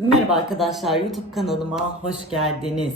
Merhaba arkadaşlar YouTube kanalıma hoş geldiniz.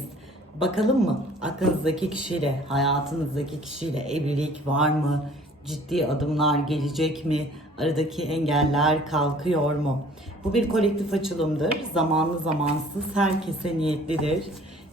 Bakalım mı aklınızdaki kişiyle, hayatınızdaki kişiyle evlilik var mı? Ciddi adımlar gelecek mi? Aradaki engeller kalkıyor mu? Bu bir kolektif açılımdır. Zamanlı zamansız herkese niyetlidir.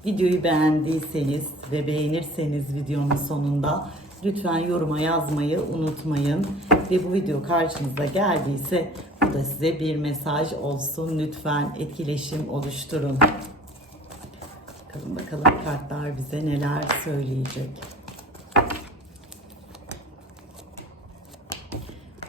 Videoyu beğendiyseniz ve beğenirseniz videonun sonunda lütfen yoruma yazmayı unutmayın. Ve bu video karşınıza geldiyse da size bir mesaj olsun. Lütfen etkileşim oluşturun. Bakalım bakalım kartlar bize neler söyleyecek.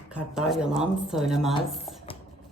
Kartlar yalan söylemez.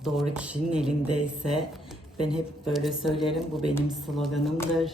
Doğru kişinin elindeyse ben hep böyle söylerim. Bu benim sloganımdır.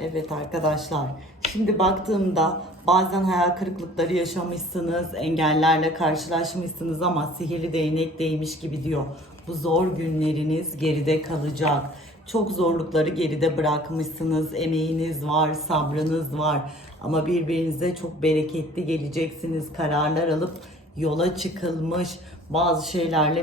Evet arkadaşlar. Şimdi baktığımda bazen hayal kırıklıkları yaşamışsınız, engellerle karşılaşmışsınız ama sihirli değnek değmiş gibi diyor. Bu zor günleriniz geride kalacak. Çok zorlukları geride bırakmışsınız. Emeğiniz var, sabrınız var. Ama birbirinize çok bereketli geleceksiniz. Kararlar alıp yola çıkılmış bazı şeylerle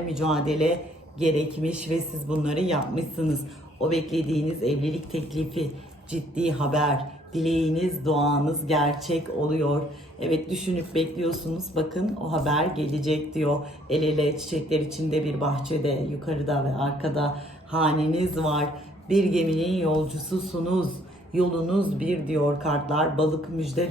mücadele gerekmiş ve siz bunları yapmışsınız. O beklediğiniz evlilik teklifi, ciddi haber, dileğiniz, duanız gerçek oluyor. Evet düşünüp bekliyorsunuz. Bakın o haber gelecek diyor. El ele çiçekler içinde bir bahçede, yukarıda ve arkada haneniz var. Bir geminin yolcususunuz. Yolunuz bir diyor kartlar. Balık müjde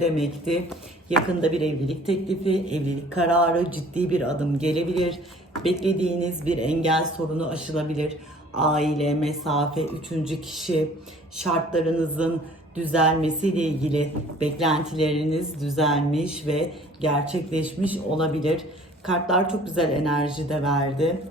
demekti. Yakında bir evlilik teklifi, evlilik kararı, ciddi bir adım gelebilir. Beklediğiniz bir engel sorunu aşılabilir. Aile, mesafe, üçüncü kişi, şartlarınızın düzelmesiyle ilgili beklentileriniz düzelmiş ve gerçekleşmiş olabilir. Kartlar çok güzel enerji de verdi.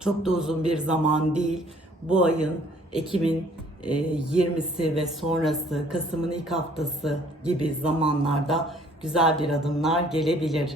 Çok da uzun bir zaman değil. Bu ayın Ekim'in 20'si ve sonrası, Kasım'ın ilk haftası gibi zamanlarda güzel bir adımlar gelebilir.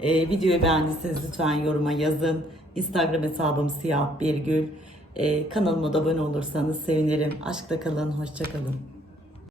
E, videoyu beğendiyseniz lütfen yoruma yazın. Instagram hesabım siyah bir gül. E, kanalıma da abone olursanız sevinirim. Aşkta kalın, hoşça kalın.